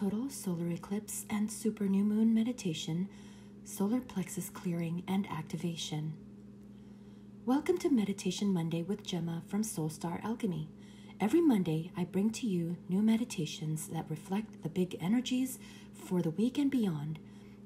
total solar eclipse and super new moon meditation, solar plexus clearing and activation. Welcome to Meditation Monday with Gemma from Soul Star Alchemy. Every Monday, I bring to you new meditations that reflect the big energies for the week and beyond.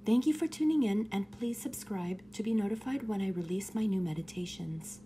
Thank you for tuning in, and please subscribe to be notified when I release my new meditations.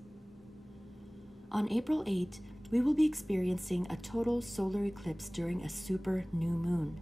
On April 8, we will be experiencing a total solar eclipse during a super new moon.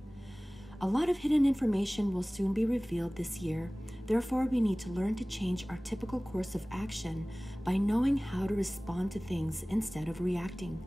A lot of hidden information will soon be revealed this year, therefore, we need to learn to change our typical course of action by knowing how to respond to things instead of reacting.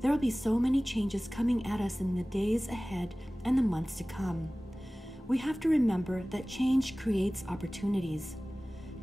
There will be so many changes coming at us in the days ahead and the months to come. We have to remember that change creates opportunities.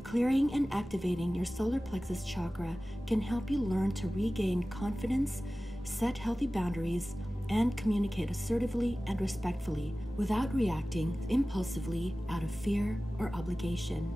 Clearing and activating your solar plexus chakra can help you learn to regain confidence, set healthy boundaries, and communicate assertively and respectfully without reacting impulsively out of fear or obligation.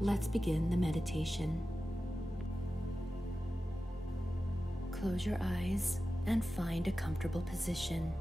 Let's begin the meditation. Close your eyes and find a comfortable position,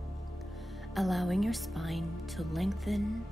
allowing your spine to lengthen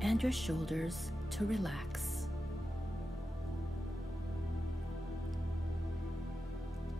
and your shoulders to relax.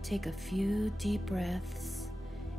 Take a few deep breaths,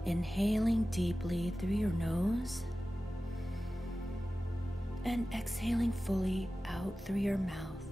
inhaling deeply through your nose and exhaling fully out through your mouth.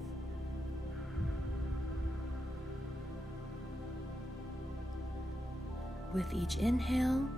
With each inhale,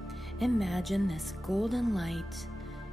imagine this golden light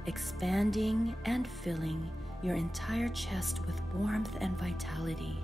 expanding and filling your entire chest with warmth and vitality.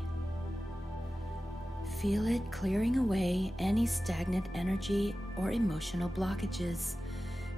Feel it clearing away any stagnant energy or emotional blockages,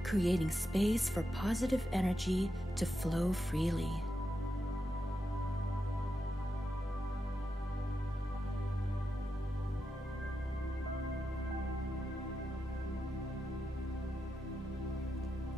creating space for positive energy to flow freely.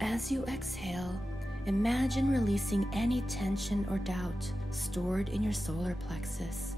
As you exhale, imagine releasing any tension or doubt stored in your solar plexus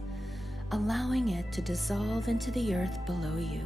allowing it to dissolve into the earth below you.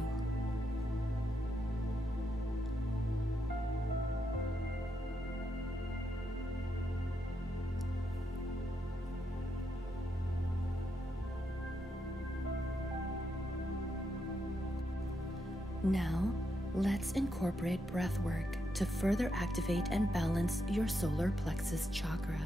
Now, let's incorporate breath work to further activate and balance your solar plexus chakra.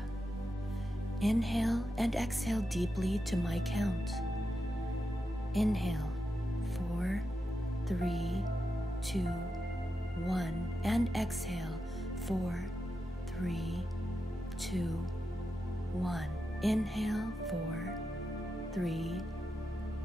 Inhale and exhale deeply to my count. Inhale, four, three, two, one, and exhale, four, three, two, one. Inhale, four, three,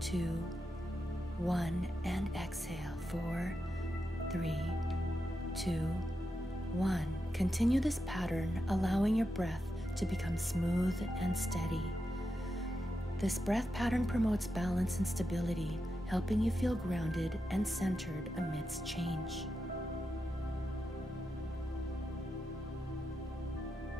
two, one, and exhale, four, three, two, one. Continue this pattern, allowing your breath to become smooth and steady. This breath pattern promotes balance and stability, helping you feel grounded and centered amidst change.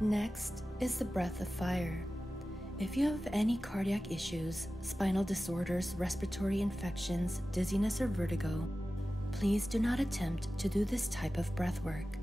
Next is the breath of fire. If you have any cardiac issues, spinal disorders, respiratory infections, dizziness, or vertigo, please do not attempt to do this type of breath work.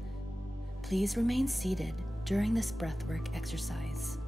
Please remain seated during this breathwork exercise.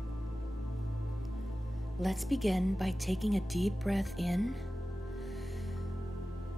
Let's begin by taking a deep breath in,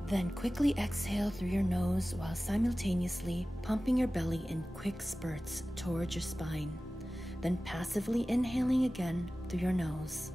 then quickly exhale through your nose while simultaneously pumping your belly in quick spurts towards your spine then passively inhaling again through your nose.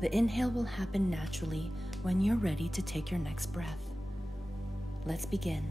The inhale will happen naturally when you're ready to take your next breath. Let's begin.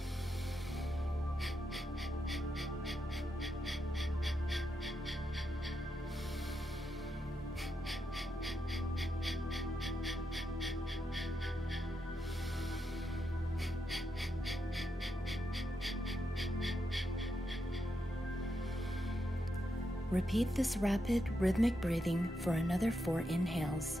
Repeat this rapid, rhythmic breathing for another four inhales.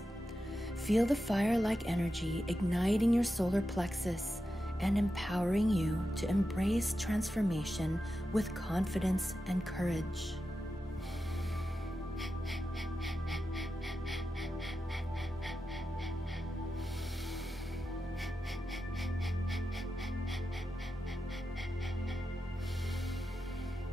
Feel the fire like energy igniting your solar plexus and empowering you to embrace transformation with confidence and courage.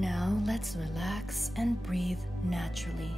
Now let's relax and breathe naturally.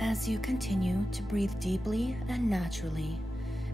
As you continue to breathe deeply and naturally,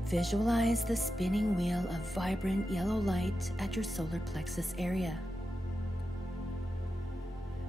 visualize the spinning wheel of vibrant yellow light at your solar plexus area.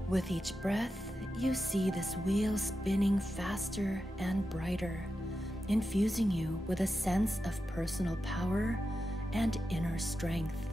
With each breath, you see this wheel spinning faster and brighter, infusing you with a sense of personal power and inner strength.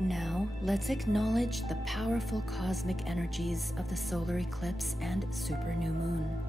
Now, let's acknowledge the powerful cosmic energies of the solar eclipse and super new moon.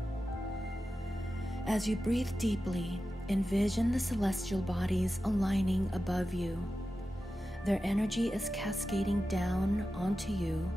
As you breathe deeply, envision the celestial bodies aligning above you. Their energy is cascading down onto you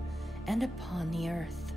and upon the earth.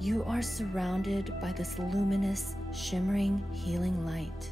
You are surrounded by this luminous, shimmering, healing light.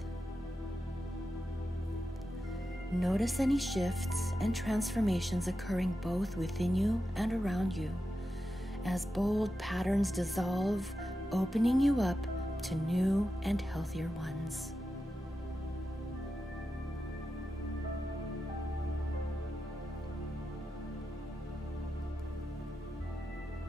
Notice any shifts and transformations occurring both within you and around you as bold patterns dissolve, opening you up to new and healthier ones.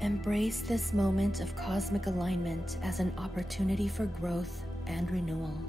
Embrace this moment of cosmic alignment as an opportunity for growth and renewal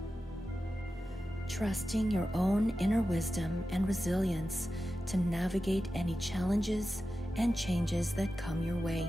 trusting your own inner wisdom and resilience to navigate any challenges and changes that come your way.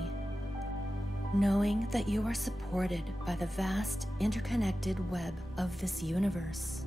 Knowing that you are supported by the vast interconnected web of this universe.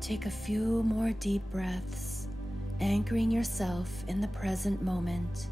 Take a few more deep breaths, anchoring yourself in the present moment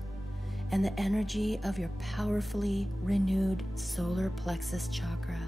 and the energy of your powerfully renewed solar plexus chakra.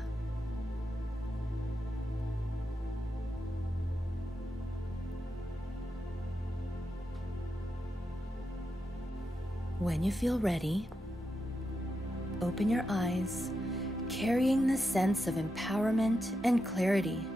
When you feel ready, open your eyes, carrying the sense of empowerment and clarity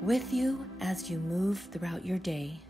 with you as you move throughout your day.